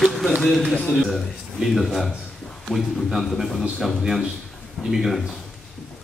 muito um prazer nessa linda tarde, muito importante também para os nossos cabo-verdianos imigrantes.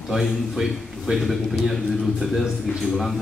Então, foi, foi também companheiro de luta desde que estive lá,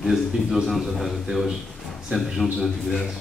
desde 22 anos atrás até hoje, sempre juntos na Antiguidade.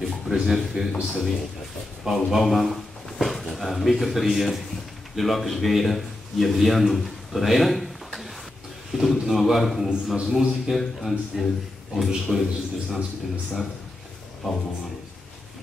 É com o prazer que eu sali, Paulo Bauman, a Mica Faria, Lilocas Vieira e Adriano Pereira. Então, continuo agora com a nossa música, antes de outras coisas interessantes que tenho na Paulo Bauman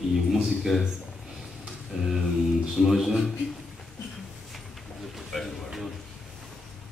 e música um, sonoja.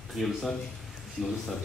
Crioulo? Sonoja sabe.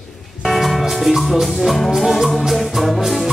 Cristo se muda, é pra mim.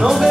Não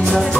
Jesus.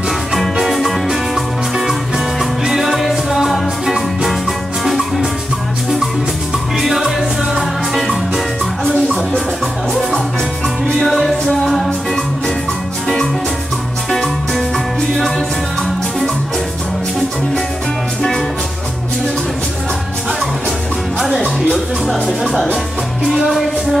cantate, cantate. Criolezza.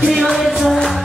Criolezza.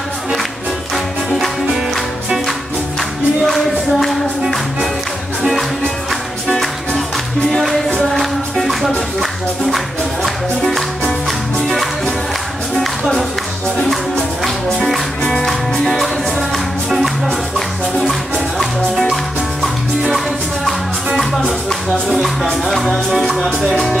my best.